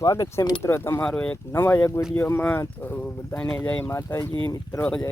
સ્વાગત છે મિત્રો તમારું એક નવા એક વિડીયોમાં. તો બધાને જય માતાજી, મિત્રો જય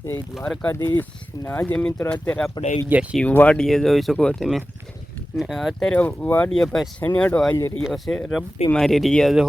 જય દ્વારકાધીશ. ને આજે મિત્રો અત્યારે આપણે આવી ગયા છીએ વાડીએ, જોઈ શકો તમે. ને અત્યારે વાડીએ ભાઈ શનિયાળો હાલી રહ્યો છે રબટી મારી રહ્યા જો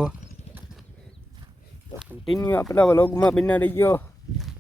તો કન્ટિન્યુ આપણા વ્લોગમાં બિના રહી ગયો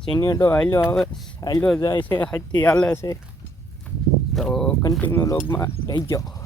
શનિયાળો હાલ્યો આવે, હાલ્યો જાય છે, હાથી હાલે છે. તો કન્ટિન્યુ વ્લોગમાં રહી ગયો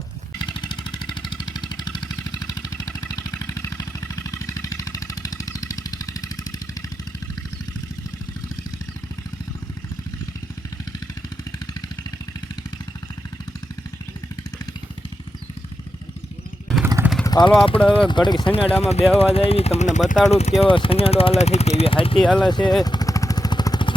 હાલો, આપણે હવે ઘડીક સન્યાડામાં બે અવાજ આવી તમને બતાડું કેવો સન્યાડો હાલે છે, કેવી હાથી હાલે છે.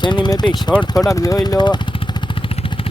સિનેમેટિક શોર્ટ થોડાક જોઈ લો.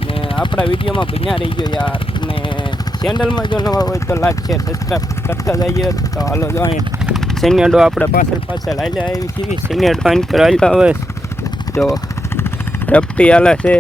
ને આપણા વિડીયોમાં બન્યા રહી ગયો યાર. ને ચેનલમાં જો નવા હોય તો લાઈક, શેર સબસ્ક્રાઈબ કરતા જઈએ. તો હાલો, જો અહીં આપણે પાછળ પાછળ હાલ્યા આવી છીએ. સન્યાડો આની પર હાલ્યા આવે. જો, રપટી હાલે છે.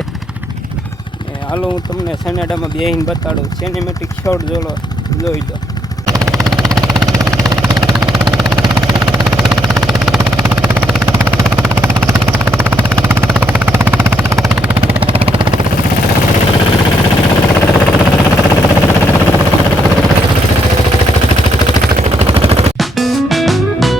હાલો, હું તમને સનેડામાં બેહીને બતાડું. સિનેમેટિક શોર્ટ જોલો, જોઈ લો.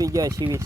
ઉતરી ગયા છીએ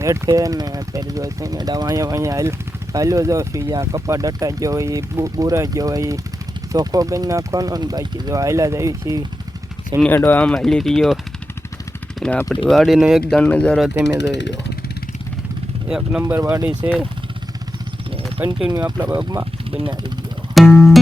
હેઠે ને અત્યારે જો સનેડા વાંયા વાંયા હાલ હાલ્યો જાઉં છું જ્યાં કપા ડટા ગયો હોય બુરા ગયો હોય ચોખ્ખો કરી નાખવાનો ને બાકી જો હાલ્યા જ આવી છીએ સનેડો આમ હાલી રહ્યો. અને આપણી વાડીનો એકદમ નજારો તમે જોઈ લો. એક નંબર વાડી છે. કન્ટિન્યુ આપણા ભાગમાં બનાવી ગયો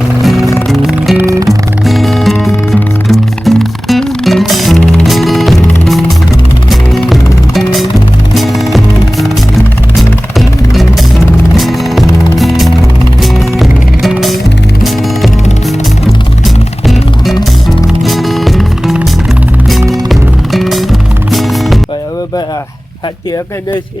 ભાઈ આ હાથી હકાઈ દે છે,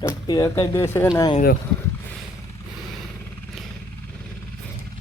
ટપટી હકાઈ દે છે ને અહીં જો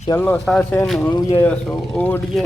છેલ્લો સાસે ને છું, ઓડીએ.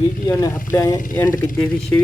વિડીયોને આપણે અહીંયા એન્ડ કરી દેવી છે.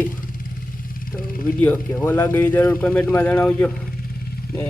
તો વીડિયો કેવો લાગે એ જરૂર કોમેન્ટમાં જણાવજો. ને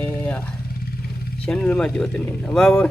ચેનલમાં જો તમે નવા હોય,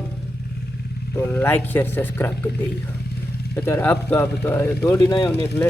તો લાઈક શેર સબસ્ક્રાઈબ કરી દઈએ અત્યારે આપતો આપતો દોડી આવ્યો ને એટલે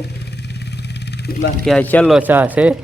બાકી આ ચાલો ચા છે.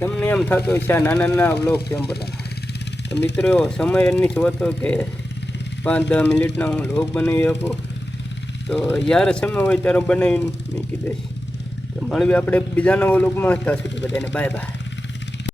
તમને એમ થતું છે આ નાના નાના બ્લોક છે એમ બધા. તો મિત્રો, સમય એની હોતો કે પાંચ દસ મિનિટના હું લોક બનાવી આપું તો જ્યારે સમય હોય ત્યારે બનાવીને મૂકી દઈશ. તો મળવી આપણે બીજાના વ્લોગમાં ત્યાં સુધી બધાને બાય બાય